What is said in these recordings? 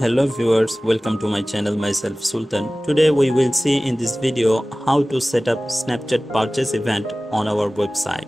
Hello viewers, welcome to my channel myself Sultan. Today we will see in this video how to set up Snapchat purchase event on our website.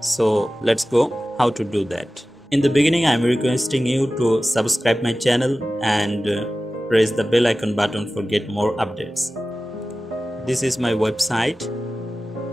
So let's go how to do that. In the beginning I am requesting you to subscribe my channel and uh, press the bell icon button for get more updates. This is my website.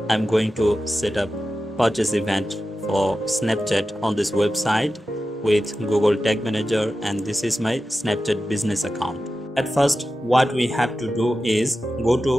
I'm going to set up purchase event for Snapchat on this website with Google Tag Manager and this is my Snapchat business account. At first what we have to do is go to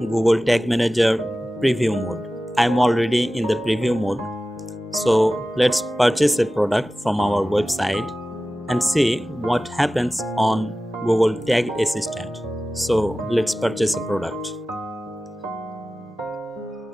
Google Tag Manager preview mode. I'm already in the preview mode. So let's purchase a product from our website and see what happens on Google Tag Assistant. So let's purchase a product.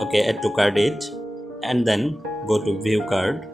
Okay, add to cart it and then go to view card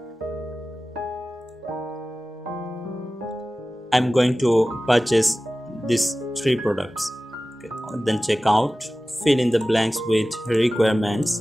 i'm going to purchase these three products. Okay. then check out fill in the blanks with requirements.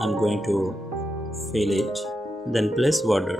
I'm going to fill it then place order.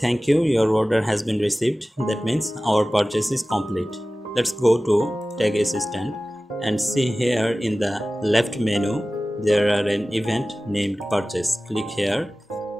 Thank you your order has been received. That means our purchase is complete. Let's go to tag assistant and see here in the left menu there are an event named purchase. Click here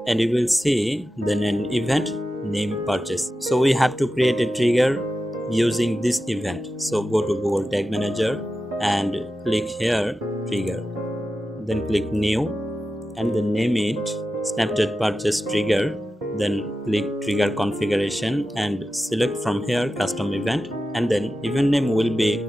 and you will see then an event name purchase. So we have to create a trigger using this event. So go to google tag manager and click here trigger. Then click new and then name it snapchat purchase trigger. Then click trigger configuration and select from here custom event. And then event name will be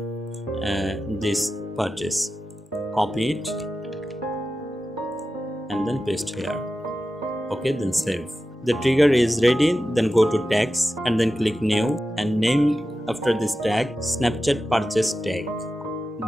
uh, this purchase. Copy it and then paste here. Okay then save the trigger is ready then go to tags and then click new and name after this tag snapchat purchase tag.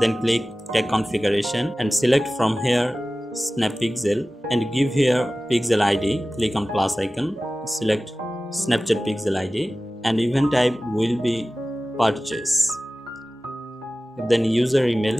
Then click tag configuration and select from here snap pixel and give here pixel id click on plus icon select snapchat pixel id and event type will be purchase. Then user email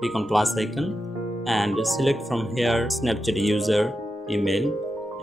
click on plus icon and select from here snapchat user email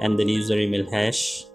and then user email hash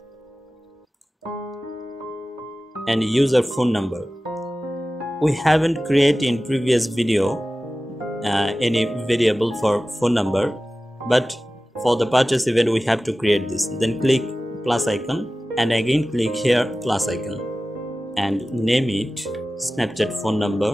and user phone number. We haven't created in previous video uh, any variable for phone number but for the purchase event we have to create this. Then click plus icon and again click here plus icon and name it snapchat phone number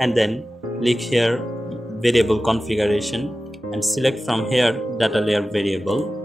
and then click here variable configuration and select from here data layer variable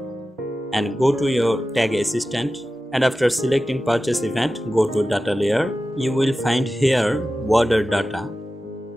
and go to your tag assistant. And after selecting purchase event go to data layer. You will find here order data.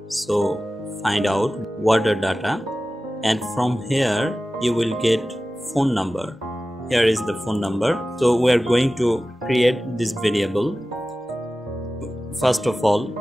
So find out order data. And from here you will get phone number. Here is the phone number. So we are going to create this variable. First of all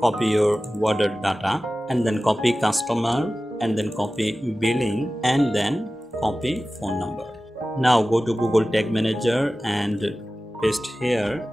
copy your order data and then copy customer and then copy billing and then copy phone number now go to google tag manager and paste here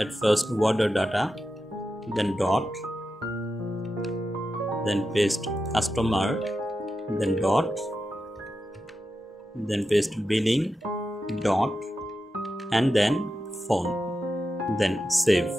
at first order data then dot then paste customer then dot then paste billing dot and then phone then save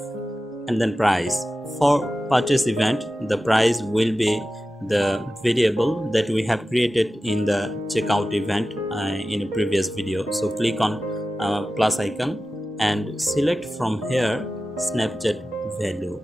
and then price. For purchase event the price will be the variable that we have created in the checkout event uh, in a previous video. So click on uh, plus icon and select from here snapchat value.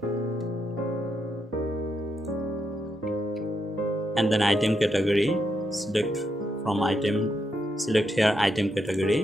And then item category select from item select here item category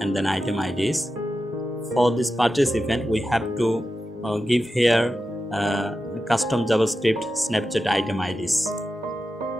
and then item IDs for this purchase event we have to uh, give here custom javascript snapchat item IDs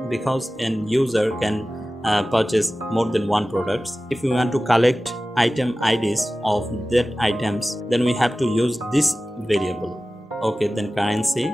because an user can uh, purchase more than one products if we want to collect item IDs of that items then we have to use this variable. Okay then currency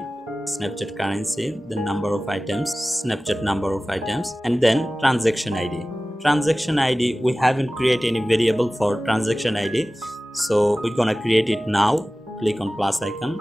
snapchat currency the number of items snapchat number of items and then transaction id transaction id we haven't created any variable for transaction id so we're gonna create it now. Click on plus icon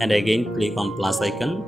and again click on plus icon.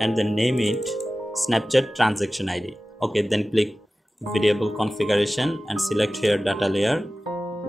And then name it snapchat transaction id okay then click variable configuration and select here data layer.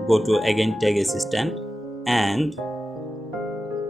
Go to again tag assistant. And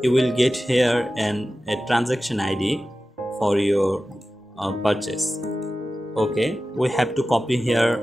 you will get here an a transaction id for your uh, purchase. Okay we have to copy here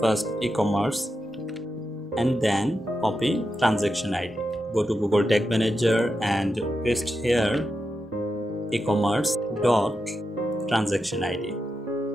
first e-commerce. And then copy transaction id go to google tag manager and paste here e-commerce dot transaction id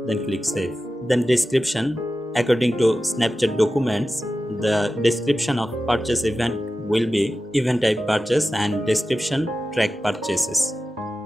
then click save. Then description. According to snapchat documents the description of purchase event will be event type purchase and description track purchases.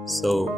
So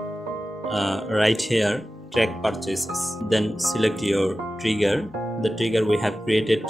uh, right here track purchases. Then select your trigger. The trigger we have created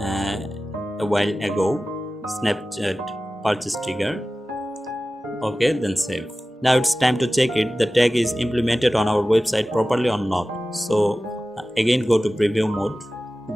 uh, a while ago snapchat purchase trigger. Okay then save. Now it's time to check it. The tag is implemented on our website properly or not. So again go to preview mode.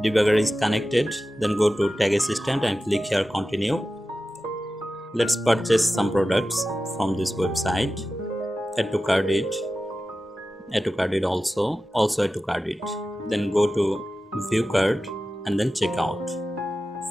Debugger is connected. Then go to tag assistant and click here continue. Let's purchase some products from this website. Add to cart it. Add to cart it also. Also add to cart it. Then go to view cart and then check out.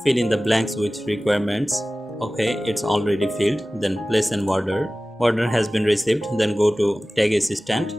Fill in the blanks with requirements okay it's already filled. Then place an order order has been received. Then go to tag assistant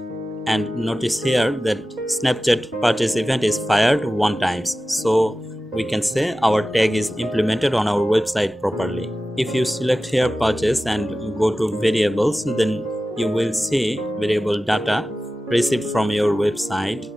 and notice here that snapchat purchase event is fired one times. So we can say our tag is implemented on our website properly. If you select here purchase and go to variables then you will see variable data received from your website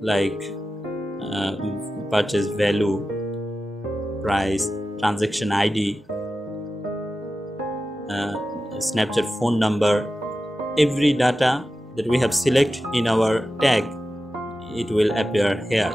like uh, purchase value price transaction id snapchat phone number every data that we have select in our tag it will appear here.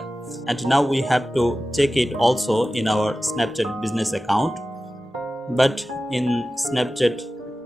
And now we have to check it also in our snapchat business account. But in snapchat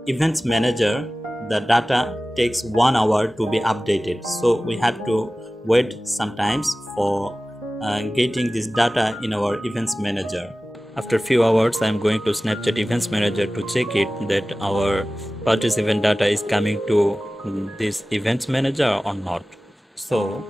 events manager the data takes one hour to be updated. So we have to wait sometimes for uh, getting this data in our events manager after a few hours i'm going to snapchat events manager to check it that our purchase event data is coming to this events manager or not. So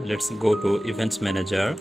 let's go to events manager.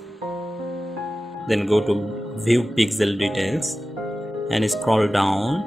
Then go to view pixel details and scroll down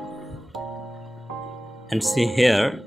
and see here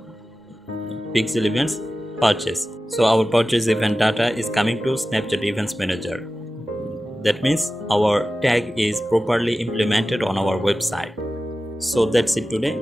pixel events purchase. So our purchase event data is coming to snapchat events manager that means our tag is properly implemented on our website. So that's it today.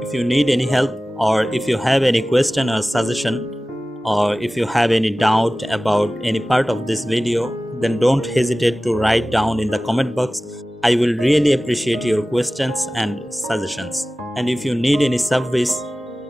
If you need any help or if you have any question or suggestion or if you have any doubt about any part of this video then don't hesitate to write down in the comment box. I will really appreciate your questions and suggestions. And if you need any service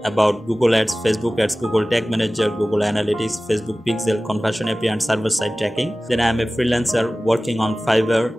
about Google Ads, Facebook Ads, Google Tag Manager, Google Analytics, Facebook Pixel, Conversion API and server-side tracking. Then I am a freelancer working on Fiverr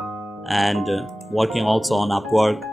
and uh, working also on Upwork.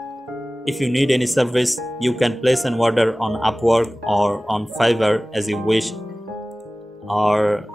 If you need any service, you can place an order on Upwork or on Fiverr as you wish. Or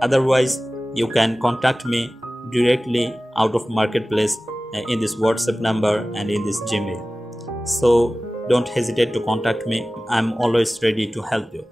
otherwise, you can contact me directly out of marketplace uh, in this WhatsApp number and in this Gmail. So don't hesitate to contact me. I'm always ready to help you.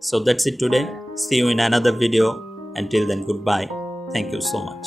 So that's it today. See you in another video. Until then goodbye. Thank you so much